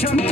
Revolution.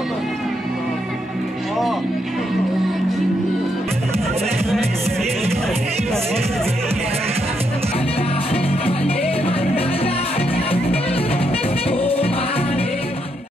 Come on.